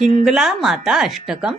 हिङ्गला माता अष्टकम्।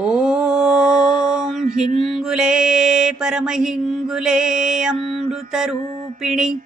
ॐ हिङ्गुले परमहिङ्गुले अमृतरूपिणि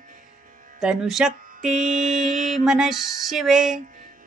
तनुशक्ति मनःशिवे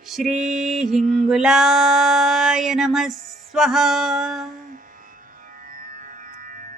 श्रीहिङ्गुलाय नमः स्वहा।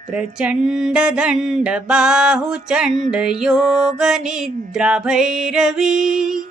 प्रचण्डदण्डबाहुचण्डयोगनिद्राभैरवी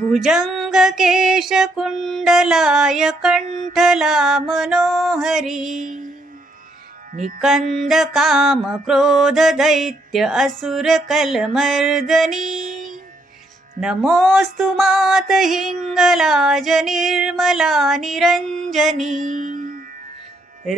भुजङ्गकेशकुण्डलाय कण्ठला मनोहरी निकन्दकामक्रोधदैत्य असुरकलमर्दनी नमोऽस्तु मातहिङ्गलाज निर्मला निरञ्जनी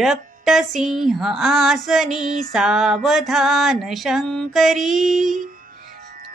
रक्तसिंह आसनी सावधान शङ्करी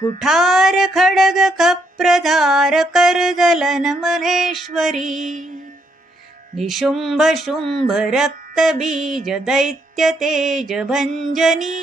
कुठार खड्ग कप्रधार करदलन महेश्वरी निशुम्भ शुम्भ रक्तबीज दैत्य तेज भञ्जनी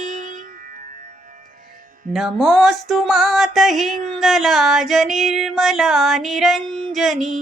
नमोऽस्तु मात हिङ्गलाज निर्मला निरञ्जनी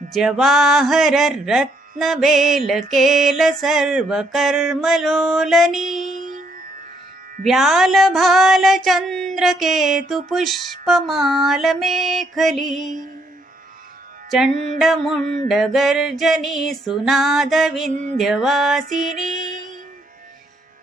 जवाहर रत्नबेलकेल सर्वकर्मलोलनी व्यालभालचन्द्रकेतुपुष्पमालमेखली चण्डमुण्डगर्जनी सुनादविन्ध्यवासिनी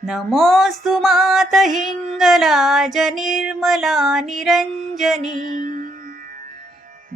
नमोऽस्तु मातहिङ्गलाज निर्मला निरञ्जनी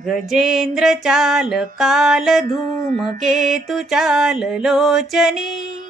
गजेन्द्रचालकालधूमकेतुचाललोचनी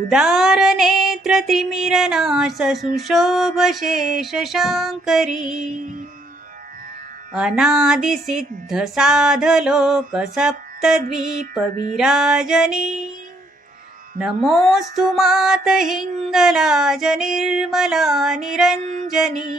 उदारनेत्रतिमिरनाशसुशोभशेषशाङ्करी अनादिसिद्धसाधलोकसप्तद्वीपविराजनी नमोऽस्तु मातहिङ्गलाज निर्मला निरञ्जनी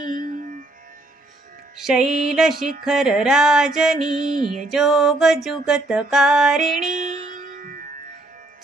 शैलशिखरराजनीयजोगजुगतकारिणी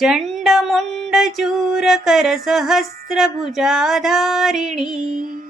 चण्डमुण्डचूरकरसहस्रभुजाधारिणी।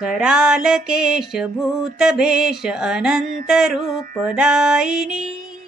करालकेशभूतभेष अनन्तरूपदायिनी।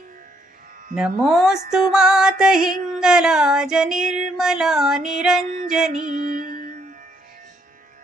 नमोऽस्तु मातहिङ्गलाज निर्मला निरञ्जनी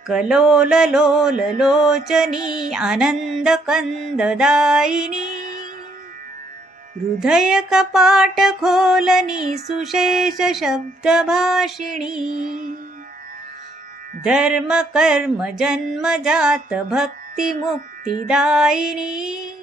कलोललोललोचनी आनन्दकन्ददायिनी हृदयकपाटखोलनी सुशेषशब्दभाषिणी। धर्मकर्मजन्मजातभक्तिमुक्तिदायिनी।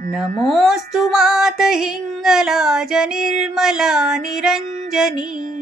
नमोऽस्तु मातहिङ्गलाज निर्मला निरञ्जनी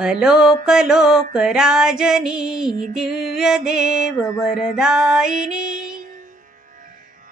अलोकलोकराजनी दिव्यदेववरदायिनी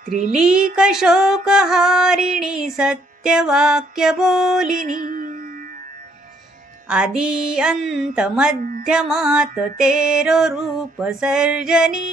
त्रिलीकशोकहारिणी सत्यवाक्यबोलिनी। आदि अन्तमध्यमात तेरो रूपसर्जनी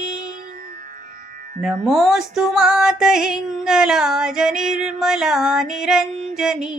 नमोऽस्तु मातहिङ्गलाज निर्मला निरञ्जनी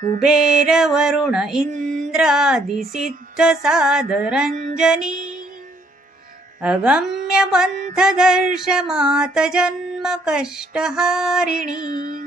कुबेरवरुण इन्द्रादिसिद्धसादरञ्जनी अगम्यपन्थदर्शमातजन्मकष्टहारिणी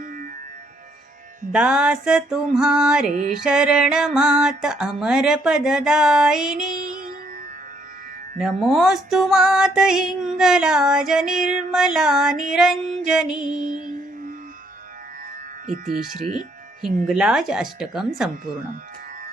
दास तुम्हारे शरणमात अमरपददायिनी। नमोऽस्तु मातहिङ्गलाज निर्मला निरञ्जनी इति श्री हिङ्गलाज अष्टकं सम्पूर्णं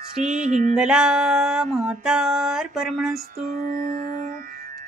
श्रीहिङ्गला मातार्पणमस्तु।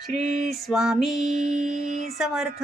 श्री स्वामी समर्थ.